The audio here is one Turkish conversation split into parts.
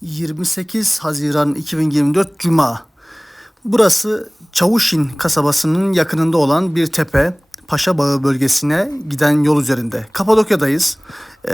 28 Haziran 2024 Cuma. Burası Çavuşin kasabasının yakınında olan bir tepe. Paşa Bağı bölgesine giden yol üzerinde. Kapadokya'dayız. Ee,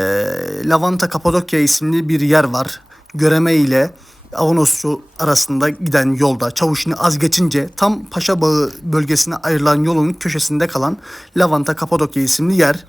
Lavanta Kapadokya isimli bir yer var. Göreme ile Avanosçu arasında giden yolda Çavuşin'i az geçince tam Paşa Bağı bölgesine ayrılan yolun köşesinde kalan Lavanta Kapadokya isimli yer.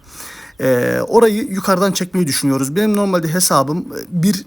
Ee, orayı yukarıdan çekmeyi düşünüyoruz. Benim normalde hesabım e, bir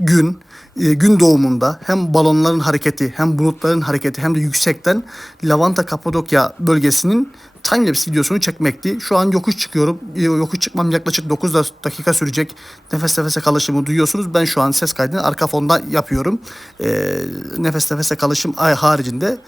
gün e, gün doğumunda hem balonların hareketi hem bulutların hareketi hem de yüksekten Lavanta Kapadokya bölgesinin timelapse videosunu çekmekti. Şu an yokuş çıkıyorum. E, Yokuş çıkmam yaklaşık 9 dakika sürecek. Nefes nefese kalışımı duyuyorsunuz. Ben şu an ses kaydını arka fonda yapıyorum. E, nefes nefese kalışım haricinde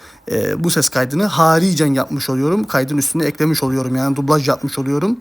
bu ses kaydını haricen yapmış oluyorum. Kaydın üstüne eklemiş oluyorum. Yani dublaj yapmış oluyorum.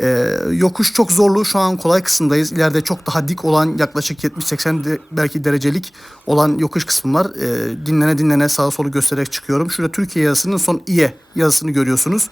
Ee, yokuş çok zorlu. Şu an kolay kısımdayız. İleride çok daha dik olan yaklaşık 70-80 de, belki derecelik olan yokuş kısmı var. Ee, dinlene dinlene sağa solu göstererek çıkıyorum. Şurada Türkiye yazısının son İye yazısını görüyorsunuz.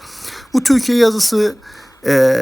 Bu Türkiye yazısı e,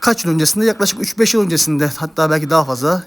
kaç yıl öncesinde yaklaşık 3-5 yıl öncesinde hatta belki daha fazla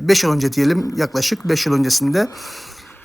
5 yıl önce diyelim yaklaşık 5 yıl öncesinde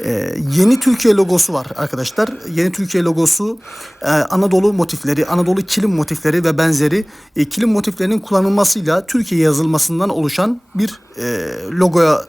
ee, yeni Türkiye logosu var arkadaşlar. Yeni Türkiye logosu e, Anadolu motifleri, Anadolu kilim motifleri ve benzeri e, kilim motiflerinin kullanılmasıyla Türkiye yazılmasından oluşan bir e, logoya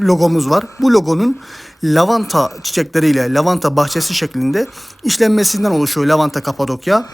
logomuz var. Bu logonun lavanta çiçekleriyle lavanta bahçesi şeklinde işlenmesinden oluşuyor lavanta Kapadokya.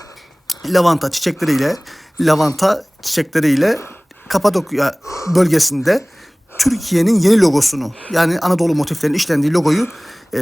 Lavanta çiçekleriyle lavanta çiçekleriyle Kapadokya bölgesinde Türkiye'nin yeni logosunu yani Anadolu motiflerinin işlendiği logoyu e,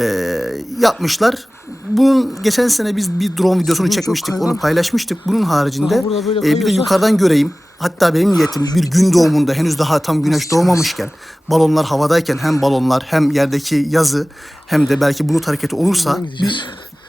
yapmışlar. Bunun geçen sene biz bir drone videosunu Senin çekmiştik. Onu paylaşmıştık. Bunun haricinde e, bir de yukarıdan göreyim. Hatta benim niyetim bir gün doğumunda henüz daha tam güneş doğmamışken balonlar havadayken hem balonlar hem yerdeki yazı hem de belki bulut hareketi olursa bir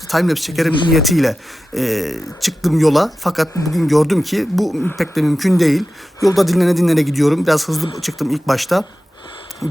timelapse çekerim niyetiyle e, çıktım yola. Fakat bugün gördüm ki bu pek de mümkün değil. Yolda dinlene dinlene gidiyorum. Biraz hızlı çıktım ilk başta.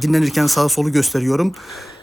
Dinlenirken sağa solu gösteriyorum.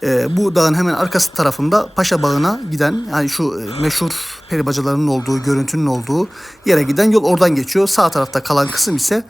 E, bu dağın hemen arkası tarafında Paşa Bağı'na giden yani şu e, meşhur peri bacalarının olduğu, görüntünün olduğu yere giden yol oradan geçiyor. Sağ tarafta kalan kısım ise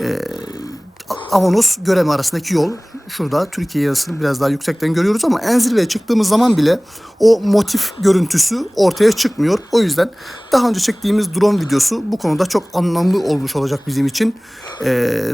e, Avanos Göreme arasındaki yol. Şurada Türkiye yazısını biraz daha yüksekten görüyoruz ama en zirveye çıktığımız zaman bile o motif görüntüsü ortaya çıkmıyor. O yüzden daha önce çektiğimiz drone videosu bu konuda çok anlamlı olmuş olacak bizim için. Ee,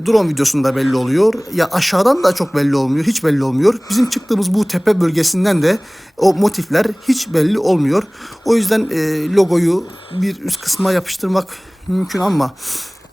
drone videosunda belli oluyor. Ya aşağıdan da çok belli olmuyor. Hiç belli olmuyor. Bizim çıktığımız bu tepe bölgesinden de o motifler hiç belli olmuyor. O yüzden e, logoyu bir üst kısma yapıştırmak mümkün ama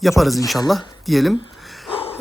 yaparız inşallah diyelim.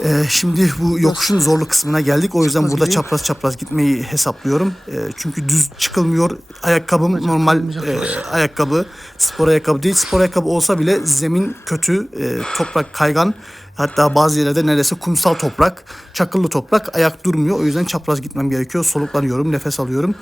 Ee, şimdi bu yokuşun zorlu kısmına geldik. O yüzden burada çapraz çapraz gitmeyi hesaplıyorum. Ee, çünkü düz çıkılmıyor. Ayakkabım normal e, ayakkabı. Spor ayakkabı değil. Spor ayakkabı olsa bile zemin kötü. e, toprak kaygan. Hatta bazı yerlerde neredeyse kumsal toprak. Çakıllı toprak. Ayak durmuyor. O yüzden çapraz gitmem gerekiyor. Soluklanıyorum. Nefes alıyorum.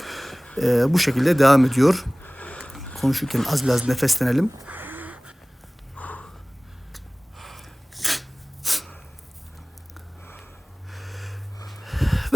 Ee, bu şekilde devam ediyor. Konuşurken az biraz nefeslenelim.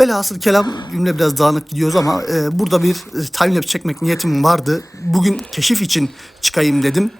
Velhasıl kelam cümle biraz dağınık gidiyoruz ama e, burada bir e, timelapse çekmek niyetim vardı. Bugün keşif için çıkayım dedim.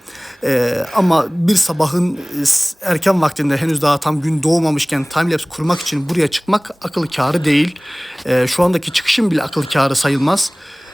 E, ama bir sabahın e, erken vaktinde henüz daha tam gün doğmamışken timelapse kurmak için buraya çıkmak akıl kârı değil. E, şu andaki çıkışım bile akıl kârı sayılmaz.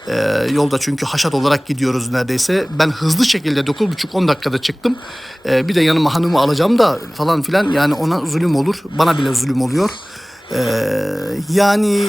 E, yolda çünkü haşat olarak gidiyoruz neredeyse. Ben hızlı şekilde 9,5-10 dakikada çıktım. E, bir de yanıma hanımı alacağım da falan filan yani ona zulüm olur. Bana bile zulüm oluyor. Ee, yani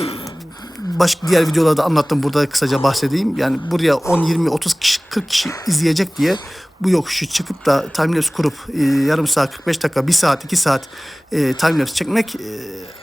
başka diğer videolarda anlattım burada kısaca bahsedeyim. Yani buraya 10, 20, 30 kişi, 40 kişi izleyecek diye bu yokuşu çıkıp da timelapse kurup e, yarım saat, 45 dakika, 1 saat, 2 saat e, timelapse çekmek e,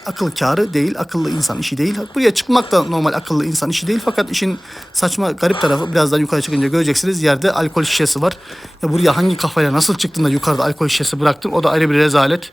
akıl kârı değil, akıllı insan işi değil. Buraya çıkmak da normal akıllı insan işi değil. Fakat işin saçma garip tarafı birazdan yukarı çıkınca göreceksiniz. Yerde alkol şişesi var. Ya buraya hangi kafayla nasıl çıktın da yukarıda alkol şişesi bıraktın? O da ayrı bir rezalet.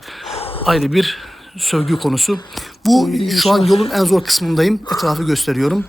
Ayrı bir sövgü konusu. Bu şu an yolun en zor kısmındayım. Etrafı gösteriyorum.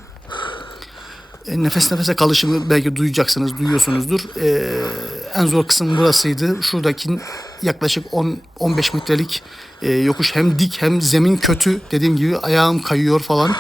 E, nefes nefese kalışımı belki duyacaksınız, duyuyorsunuzdur. E, en zor kısım burasıydı. Şuradaki yaklaşık 10 15 metrelik e, yokuş hem dik hem zemin kötü. Dediğim gibi ayağım kayıyor falan.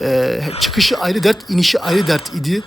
E, çıkışı ayrı dert, inişi ayrı dert idi.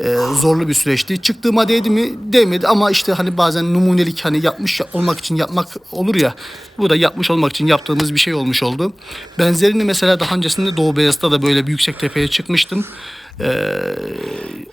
E, zorlu bir süreçti. Çıktığıma değdi mi? Değmedi ama işte hani bazen numunelik hani yapmış olmak için yapmak olur ya. Bu da yapmış olmak için yaptığımız bir şey olmuş oldu. Benzerini mesela daha öncesinde Doğu Beyazıt'ta da böyle bir yüksek tepeye çıkmıştım. Ee,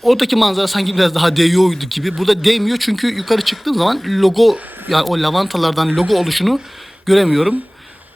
oradaki manzara sanki biraz daha değiyordu gibi. Burada değmiyor çünkü yukarı çıktığım zaman logo yani o lavantalardan logo oluşunu göremiyorum.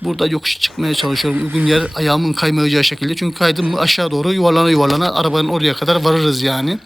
Burada yokuş çıkmaya çalışıyorum. Uygun yer ayağımın kaymayacağı şekilde. Çünkü kaydım aşağı doğru yuvarlana yuvarlana arabanın oraya kadar varırız yani.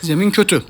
Zemin kötü.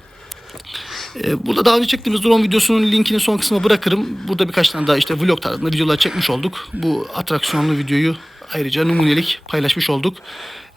Ee, Burada daha önce çektiğimiz drone videosunun linkini son kısma bırakırım. Burada birkaç tane daha işte vlog tarzında videolar çekmiş olduk. Bu atraksiyonlu videoyu ayrıca numunelik paylaşmış olduk.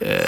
Ee,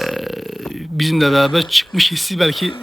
bizimle beraber çıkmış hissi belki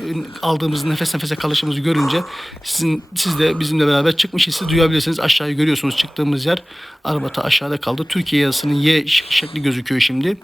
aldığımız nefes nefese kalışımızı görünce sizin siz de bizimle beraber çıkmış hissi duyabilirsiniz. Aşağıyı görüyorsunuz çıktığımız yer. Araba ta aşağıda kaldı. Türkiye yazısının Y şekli gözüküyor şimdi.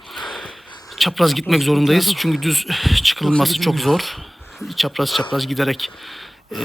Çapraz gitmek zorundayız. Çünkü düz çıkılması çok zor. Çapraz çapraz giderek e,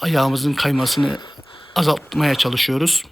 ayağımızın kaymasını azaltmaya çalışıyoruz.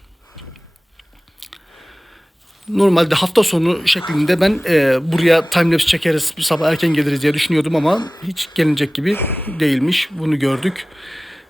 Normalde hafta sonu şeklinde ben e, buraya timelapse çekeriz, bir sabah erken geliriz diye düşünüyordum ama hiç gelinecek gibi değilmiş. Bunu gördük.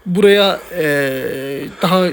Buraya e, daha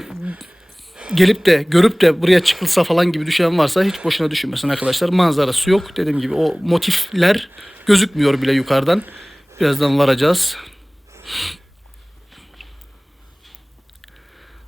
gelip de görüp de buraya çıkılsa falan gibi düşünen varsa hiç boşuna düşünmesin arkadaşlar. Manzarası yok. Dediğim gibi o motifler gözükmüyor bile yukarıdan. Birazdan varacağız.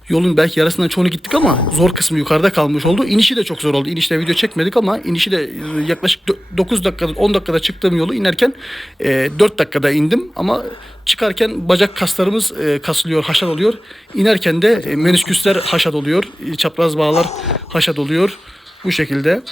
Yolun belki yarısından çoğunu gittik ama zor kısmı yukarıda kalmış oldu. İnişi de çok zor oldu. İnişte video çekmedik ama inişi de e, yaklaşık 9 dakikada 10 dakikada çıktığım yolu inerken e, 4 dakikada indim ama çıkarken bacak kaslarımız e, kasılıyor, haşat oluyor. İnerken de e, menisküsler haşat oluyor. e, Çapraz bağlar haşat oluyor. Bu şekilde.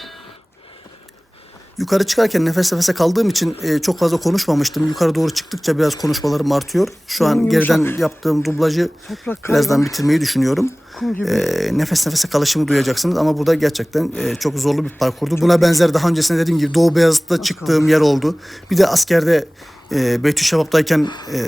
Yukarı çıkarken nefes nefese kaldığım için e, çok fazla konuşmamıştım. Yukarı doğru çıktıkça biraz konuşmalarım artıyor. Şu an geriden yaptığım dublajı Toprak birazdan bitirmeyi düşünüyorum. E, nefes nefese kalışımı duyacaksınız ama burada gerçekten e, çok zorlu bir parkurdu. Buna benzer daha öncesinde dediğim gibi Doğu Beyazıt'ta çıktığım yer oldu. Bir de askerde e, Beytüşşevap'tayken e,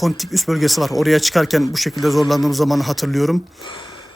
Kontik üst bölgesi var. Oraya çıkarken bu şekilde zorlandığım zamanı hatırlıyorum.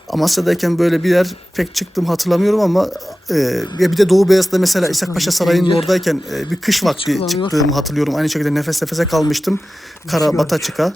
Amasya'dayken böyle bir yer pek çıktım hatırlamıyorum ama e, bir de Doğu Beyazıt'ta mesela İshak Paşa Sarayı'nın oradayken e, bir kış vakti çıktığımı hatırlıyorum. Aynı şekilde nefes nefese kalmıştım. Kara bata çıka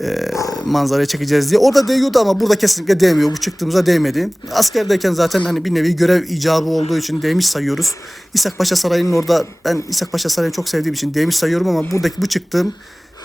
e, manzarayı çekeceğiz diye. Orada değiyordu ama burada kesinlikle değmiyor. Bu çıktığımıza değmedi. Askerdeyken zaten hani bir nevi görev icabı olduğu için değmiş sayıyoruz. İshak Paşa Sarayı'nın orada ben İshak Paşa Sarayı'nı çok sevdiğim için değmiş sayıyorum ama buradaki bu çıktığım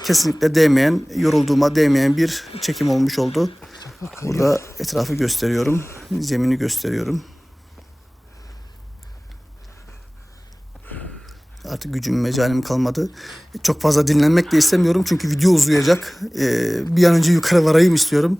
kesinlikle değmeyen, yorulduğuma değmeyen bir çekim olmuş oldu. Burada etrafı gösteriyorum. Zemini gösteriyorum. Artık gücüm mecalim kalmadı. Çok fazla dinlenmek de istemiyorum çünkü video uzayacak. Ee, bir an önce yukarı varayım istiyorum.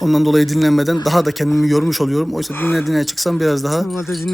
Ondan dolayı dinlenmeden daha da kendimi yormuş oluyorum. Oysa dinle dinle çıksam biraz daha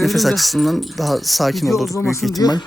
nefes açısından daha sakin olurduk büyük ihtimal.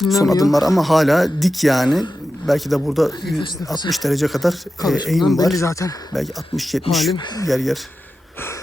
Son dinlemiyor. adım var ama hala dik yani. Belki de burada Nefes nefese 60 derece kadar e, eğim var. zaten. Belki 60-70 Halim. yer yer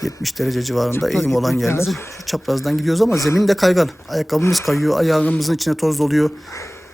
70 derece civarında Çapraz eğim olan yerler. lazım. Şu çaprazdan gidiyoruz ama zemin de kaygan. Ayakkabımız kayıyor, ayağımızın içine toz doluyor.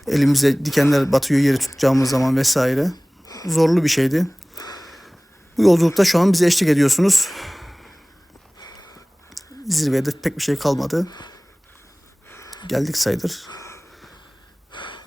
Elimize dikenler batıyor yeri tutacağımız zaman vesaire. Zorlu bir şeydi. Bu yolculukta şu an bize eşlik ediyorsunuz. Zirvede pek bir şey kalmadı. Geldik sayılır.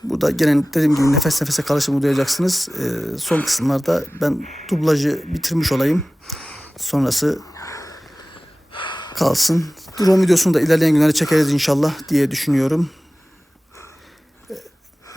Burada gene dediğim gibi nefes nefese karışımı duyacaksınız. Ee, son kısımlarda ben dublajı bitirmiş olayım. Sonrası kalsın. Drone videosunu da ilerleyen günlerde çekeriz inşallah diye düşünüyorum. Ee,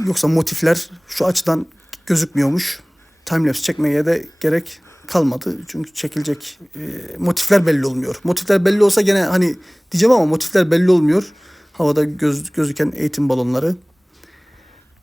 Yoksa motifler şu açıdan gözükmüyormuş. Timelapse çekmeye de gerek kalmadı. Çünkü çekilecek e, motifler belli olmuyor. Motifler belli olsa gene hani diyeceğim ama motifler belli olmuyor. Havada göz, gözüken eğitim balonları.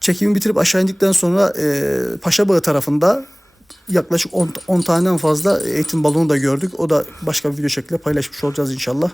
Çekimi bitirip aşağı indikten sonra e, Paşabağı tarafında yaklaşık 10, 10 taneden fazla eğitim balonu da gördük. O da başka bir video şekilde paylaşmış olacağız inşallah.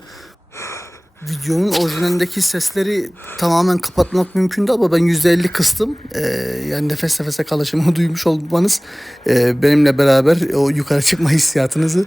Videonun orijinalindeki sesleri tamamen kapatmak mümkündü ama ben %50 kıstım. Ee, yani nefes nefese kalışımı duymuş olmanız e, benimle beraber o yukarı çıkma hissiyatınızı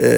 e,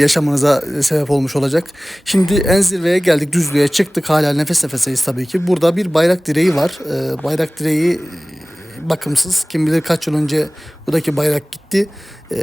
yaşamanıza sebep olmuş olacak. Şimdi en zirveye geldik, düzlüğe çıktık. Hala nefes nefeseyiz tabii ki. Burada bir bayrak direği var. Ee, bayrak direği e, bakımsız. Kim bilir kaç yıl önce buradaki bayrak gitti. Ee,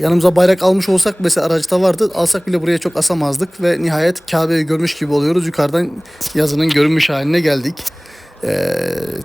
yanımıza bayrak almış olsak mesela araçta vardı. Alsak bile buraya çok asamazdık ve nihayet Kabe'yi görmüş gibi oluyoruz. Yukarıdan yazının görünmüş haline geldik. Ee,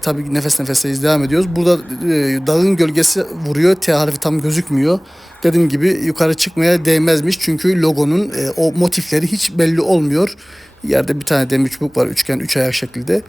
tabii nefes nefeseyiz devam ediyoruz. Burada e, dağın gölgesi vuruyor. T harfi tam gözükmüyor. Dediğim gibi yukarı çıkmaya değmezmiş. Çünkü logonun e, o motifleri hiç belli olmuyor. Yerde bir tane demir çubuk var. Üçgen, üç ayak şeklinde.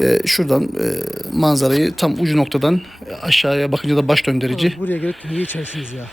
Ee, şuradan e, manzarayı tam ucu noktadan aşağıya bakınca da baş döndürücü. Buraya gelip niye içersiniz ya?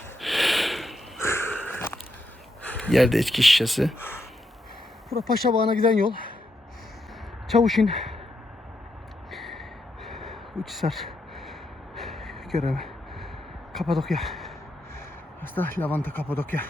Yerde içki şişesi. Bura Paşa Bağı'na giden yol. Çavuşin. Uçhisar. Görev. Kapadokya. Aslında Lavanta Kapadokya.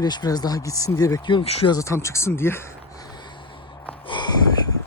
Güneş biraz daha gitsin diye bekliyorum. Şu yazı tam çıksın diye.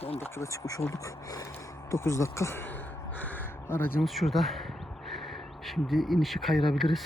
10 dakikada çıkmış olduk. 9 dakika. Aracımız şurada. Şimdi inişi kayırabiliriz.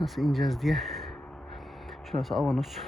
Nasıl ineceğiz diye. Şurası Avanos.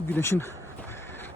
Güneşin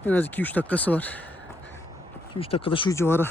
en az 2-3 dakikası var. 2-3 dakikada şu civara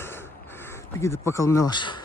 bir gidip bakalım ne var.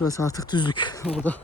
Burası artık düzlük. Orada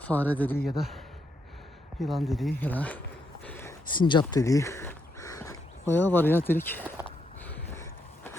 fare deliği ya da yılan deliği ya da sincap deliği. Bayağı var ya delik.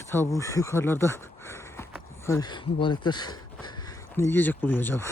Ta bu yukarılarda yukarı mübarekler ne yiyecek buluyor acaba?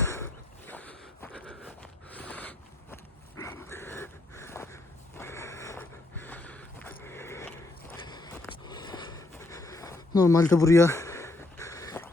Normalde buraya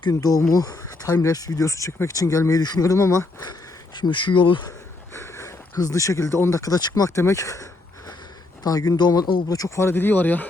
gün doğumu timelapse videosu çekmek için gelmeyi düşünüyordum ama şimdi şu yolu hızlı şekilde 10 dakikada çıkmak demek. Daha gün doğmadan Oo, burada çok fare deliği var ya.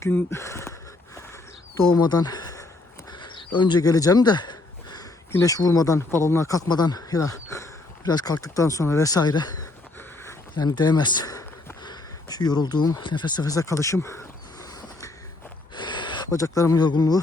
Gün doğmadan önce geleceğim de güneş vurmadan balonlar kalkmadan ya da biraz kalktıktan sonra vesaire. Yani değmez. Şu yorulduğum nefes nefese kalışım bacaklarımın yorgunluğu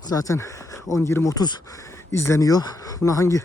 zaten 10 20 30 izleniyor. Buna hangi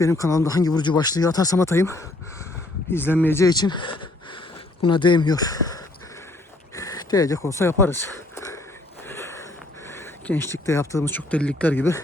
benim kanalımda hangi vurucu başlığı atarsam atayım izlenmeyeceği için buna değmiyor. Değecek olsa yaparız. Gençlikte yaptığımız çok delilikler gibi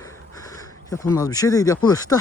yapılmaz bir şey değil. Yapılır da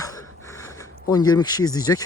10-20 kişi izleyecek.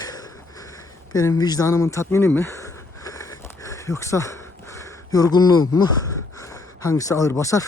Benim vicdanımın tatmini mi? Yoksa yorgunluğum mu? Hangisi ağır basar?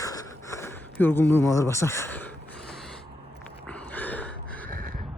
Yorgunluğum ağır basar.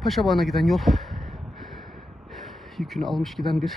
Paşa Bağı'na giden yol yükünü almış giden bir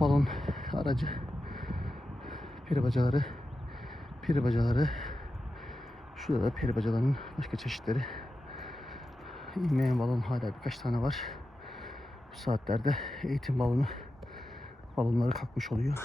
balon aracı. Peri bacaları, peri bacaları. Şurada da peri bacalarının başka çeşitleri. İnmeyen balon hala birkaç tane var. Bu saatlerde eğitim balonu balonları kalkmış oluyor.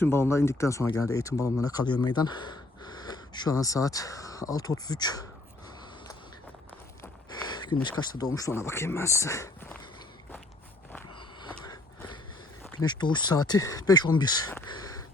Bütün balonlar indikten sonra genelde eğitim balonlarına kalıyor meydan. Şu an saat 6.33. Güneş kaçta doğmuştu ona bakayım ben size. Güneş doğuş saati 5.11.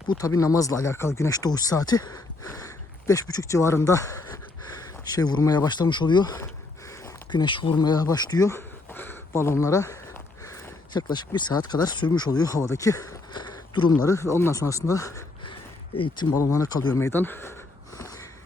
Bu tabi namazla alakalı güneş doğuş saati. 5.30 civarında şey vurmaya başlamış oluyor. Güneş vurmaya başlıyor balonlara. Yaklaşık bir saat kadar sürmüş oluyor havadaki durumları ve ondan sonrasında eğitim balonlarına kalıyor meydan.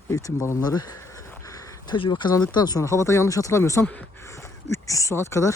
Eğitim balonları tecrübe kazandıktan sonra havada yanlış hatırlamıyorsam 300 saat kadar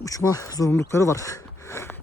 uçma zorunlulukları var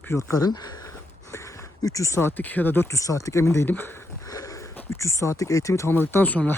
pilotların. 300 saatlik ya da 400 saatlik emin değilim. 300 saatlik eğitimi tamamladıktan sonra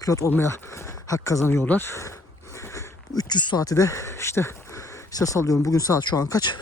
pilot olmaya hak kazanıyorlar. 300 saati de işte işte sallıyorum bugün saat şu an kaç?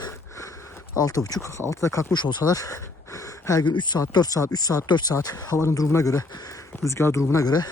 6.30. 6'da kalkmış olsalar her gün 3 saat, 4 saat, 3 saat, 4 saat havanın durumuna göre, rüzgar durumuna göre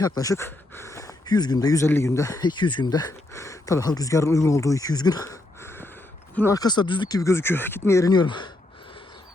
yaklaşık 100 günde, 150 günde, 200 günde tabii rüzgarın uygun olduğu 200 gün bunun arkası da düzlük gibi gözüküyor. Gitmeye eriniyorum.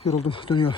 Yoruldum, dönüyorum.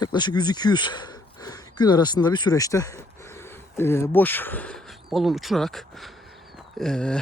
Yaklaşık 100-200 gün arasında bir süreçte e, boş balon uçurarak Ee,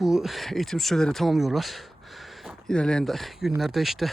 bu eğitim sürelerini tamamlıyorlar. İlerleyen de- günlerde işte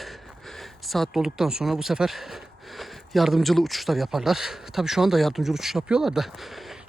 saat dolduktan sonra bu sefer yardımcılı uçuşlar yaparlar. Tabii şu anda yardımcılı uçuş yapıyorlar da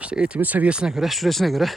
işte eğitimin seviyesine göre, süresine göre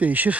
değişir.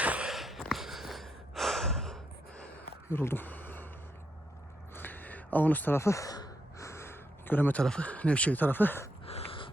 Yoruldum. Avanos tarafı, Göreme tarafı, Nevşehir tarafı,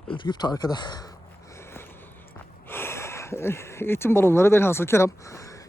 Ürgüp de arkada. Eğitim balonları velhasıl kelam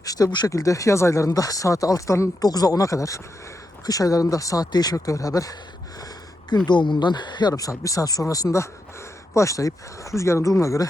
işte bu şekilde yaz aylarında saat 6'dan 9'a 10'a kadar kış aylarında saat değişmekle beraber gün doğumundan yarım saat, bir saat sonrasında başlayıp rüzgarın durumuna göre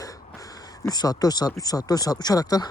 3 saat, 4 saat, 3 saat, 4 saat uçaraktan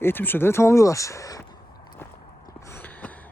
eğitim sürelerini tamamlıyorlar.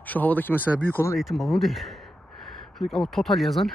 Şu havadaki mesela büyük olan eğitim balonu değil. Şuradaki ama total yazan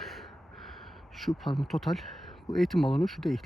şu pardon total bu eğitim balonu şu değil.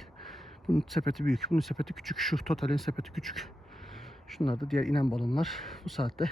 Bunun sepeti büyük. Bunun sepeti küçük. Şu totalin sepeti küçük. Şunlar da diğer inen balonlar. Bu saatte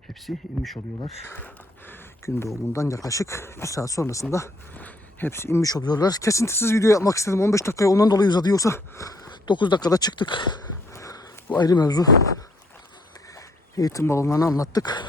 hepsi inmiş oluyorlar. Gün doğumundan yaklaşık bir saat sonrasında hepsi inmiş oluyorlar. Kesintisiz video yapmak istedim. 15 dakikaya ondan dolayı uzadı. Yoksa 9 dakikada çıktık. Bu ayrı mevzu. Eğitim balonlarını anlattık.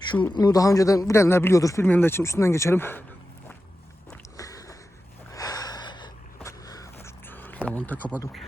Şunu daha önceden bilenler biliyordur. Bilmeyenler için üstünden geçelim. Lavanta Kapadokya.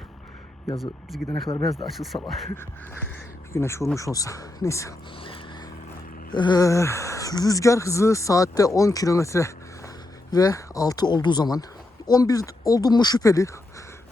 Yazı biz gidene kadar biraz da açılsa var. Güneş vurmuş olsa. Neyse. Ee, rüzgar hızı saatte 10 kilometre ve altı olduğu zaman 11 oldu mu şüpheli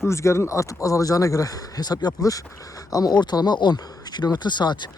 rüzgarın artıp azalacağına göre hesap yapılır. Ama ortalama 10 kilometre saat.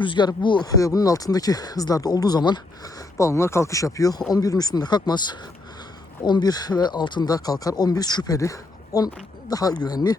Rüzgar bu e, bunun altındaki hızlarda olduğu zaman balonlar kalkış yapıyor. 11'in üstünde kalkmaz. 11 ve altında kalkar. 11 şüpheli. 10 daha güvenli.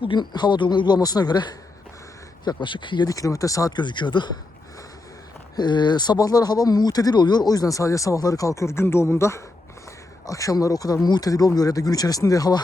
Bugün hava durumu uygulamasına göre yaklaşık 7 kilometre saat gözüküyordu. Ee, sabahları hava mutedil oluyor. O yüzden sadece sabahları kalkıyor gün doğumunda. Akşamları o kadar mutedil olmuyor ya da gün içerisinde hava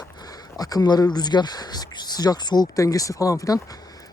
akımları, rüzgar, sıcak soğuk dengesi falan filan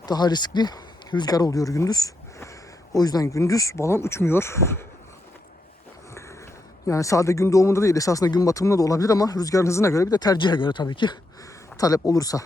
daha riskli rüzgar oluyor gündüz. O yüzden gündüz balon uçmuyor. Yani sadece gün doğumunda değil esasında gün batımında da olabilir ama rüzgarın hızına göre bir de tercihe göre tabii ki talep olursa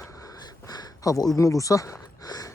hava uygun olursa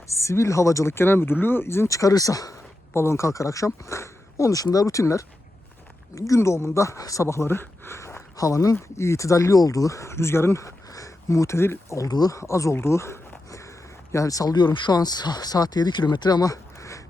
Sivil Havacılık Genel Müdürlüğü izin çıkarırsa balon kalkar akşam. Onun dışında rutinler gün doğumunda sabahları havanın itidalli olduğu, rüzgarın mutedil olduğu, az olduğu. Yani sallıyorum şu an sa- saat 7 kilometre ama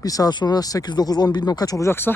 bir saat sonra 8, 9, 10 bilmem kaç olacaksa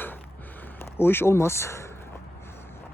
o iş olmaz.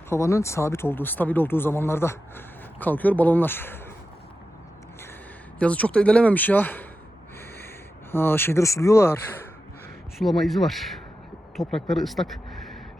Havanın sabit olduğu, stabil olduğu zamanlarda kalkıyor balonlar. Yazı çok da ilerlememiş ya. Aa, şeyleri suluyorlar. Sulama izi var. Toprakları ıslak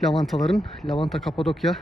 lavantaların. Lavanta Kapadokya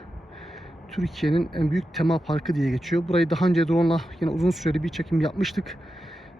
Türkiye'nin en büyük tema parkı diye geçiyor. Burayı daha önce drone'la yine uzun süreli bir çekim yapmıştık.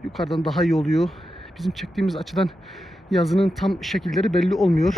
Yukarıdan daha iyi oluyor. Bizim çektiğimiz açıdan yazının tam şekilleri belli olmuyor.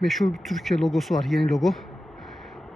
Meşhur bir Türkiye logosu var, yeni logo.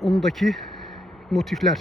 Ondaki motifler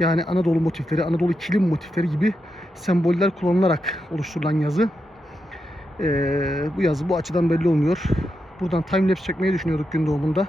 yani Anadolu motifleri, Anadolu kilim motifleri gibi semboller kullanılarak oluşturulan yazı. Ee, bu yazı bu açıdan belli olmuyor. Buradan timelapse çekmeyi düşünüyorduk gün doğumunda.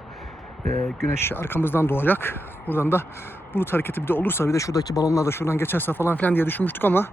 Ee, güneş arkamızdan doğacak. Buradan da bulut hareketi bir de olursa bir de şuradaki balonlar da şuradan geçerse falan filan diye düşünmüştük ama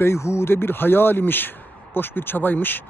beyhude bir hayal imiş. Boş bir çabaymış.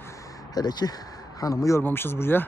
Hele ki hanımı yormamışız buraya.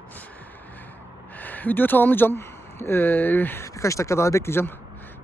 Videoyu tamamlayacağım. Ee, birkaç dakika daha bekleyeceğim.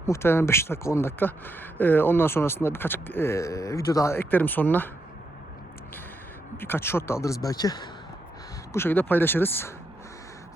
Muhtemelen 5 dakika 10 dakika. Ee, ondan sonrasında birkaç e, video daha eklerim sonuna. Birkaç short da alırız belki. Bu şekilde paylaşırız.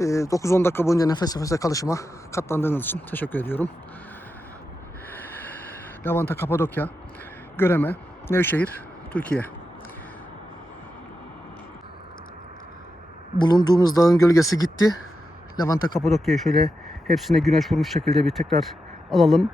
Ee, 9-10 dakika boyunca nefes nefese kalışıma katlandığınız için teşekkür ediyorum. Lavanta, Kapadokya, Göreme, Nevşehir, Türkiye. Bulunduğumuz dağın gölgesi gitti. Lavanta, Kapadokya'yı şöyle hepsine güneş vurmuş şekilde bir tekrar alalım.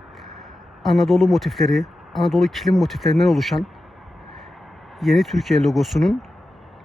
Anadolu motifleri, Anadolu kilim motiflerinden oluşan yeni Türkiye logosunun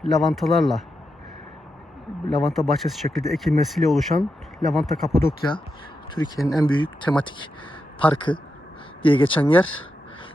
lavantalarla lavanta bahçesi şeklinde ekilmesiyle oluşan Lavanta Kapadokya Türkiye'nin en büyük tematik parkı diye geçen yer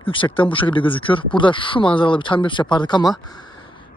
yüksekten bu şekilde gözüküyor. Burada şu manzaralı bir timelapse yapardık ama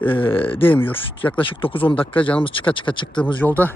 e, değmiyor. Yaklaşık 9-10 dakika canımız çıka çıka çıktığımız yolda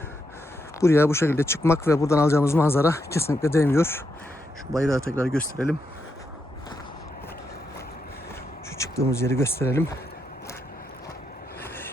buraya bu şekilde çıkmak ve buradan alacağımız manzara kesinlikle değmiyor. Şu bayrağı tekrar gösterelim. Şu çıktığımız yeri gösterelim.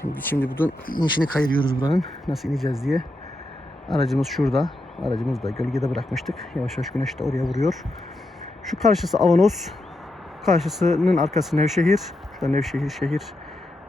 Şimdi, şimdi bunun inişini kayırıyoruz buranın. Nasıl ineceğiz diye. Aracımız şurada. Aracımızı da gölgede bırakmıştık. Yavaş yavaş güneş de oraya vuruyor. Şu karşısı Avanos. Karşısının arkası Nevşehir. Şurada Nevşehir şehir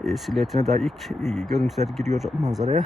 e, silüetine dair ilk e, görüntüler giriyor manzaraya.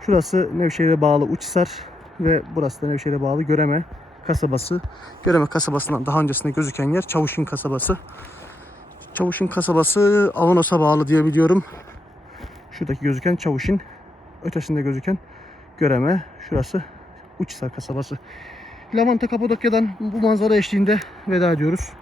Şurası Nevşehir'e bağlı Uçhisar ve burası da Nevşehir'e bağlı Göreme kasabası. Göreme kasabasından daha öncesinde gözüken yer Çavuşin kasabası. Çavuşin kasabası Avanos'a bağlı diye biliyorum. Şuradaki gözüken Çavuşin, ötesinde gözüken Göreme. Şurası Uçhisar kasabası. Lavanta Kapadokya'dan bu manzara eşliğinde veda ediyoruz.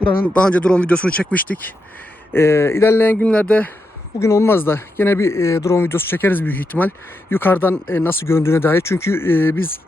Buranın daha önce drone videosunu çekmiştik. Ee, ilerleyen günlerde bugün olmaz da yine bir e, drone videosu çekeriz büyük ihtimal. Yukarıdan e, nasıl göründüğüne dair. Çünkü e, biz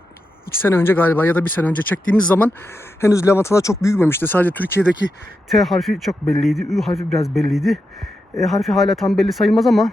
iki sene önce galiba ya da bir sene önce çektiğimiz zaman henüz lavantalar çok büyümemişti. Sadece Türkiye'deki T harfi çok belliydi. Ü harfi biraz belliydi. E, harfi hala tam belli sayılmaz ama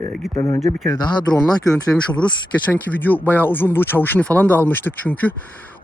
e, gitmeden önce bir kere daha drone'la görüntülemiş oluruz. Geçenki video bayağı uzundu. Çavuşini falan da almıştık çünkü.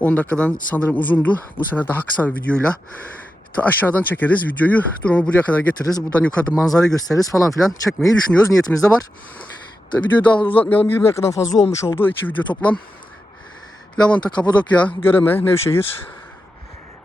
10 dakikadan sanırım uzundu. Bu sefer daha kısa bir videoyla. Aşağıdan çekeriz videoyu. Drone'u buraya kadar getiririz. Buradan yukarıda manzarayı gösteririz falan filan. Çekmeyi düşünüyoruz. Niyetimiz de var. Videoyu daha uzatmayalım. 20 dakikadan fazla olmuş oldu. iki video toplam. Lavanta, Kapadokya, Göreme, Nevşehir.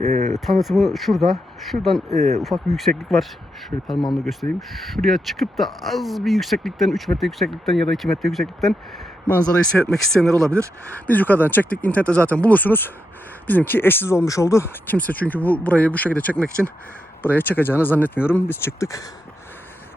Ee, tanıtımı şurada. Şuradan e, ufak bir yükseklik var. Şöyle parmağımla göstereyim. Şuraya çıkıp da az bir yükseklikten, 3 metre yükseklikten ya da 2 metre yükseklikten manzarayı seyretmek isteyenler olabilir. Biz yukarıdan çektik. İnternette zaten bulursunuz. Bizimki eşsiz olmuş oldu. Kimse çünkü bu burayı bu şekilde çekmek için buraya çekeceğini zannetmiyorum. Biz çıktık.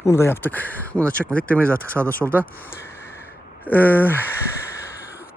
Bunu da yaptık. Bunu da çekmedik demeyiz artık sağda solda. Ee,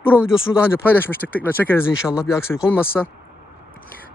drone videosunu daha önce paylaşmıştık. Tekrar çekeriz inşallah bir aksilik olmazsa.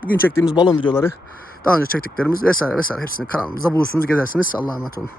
Bugün çektiğimiz balon videoları, daha önce çektiklerimiz vesaire vesaire hepsini kanalımızda bulursunuz, gezersiniz. Allah'a emanet olun.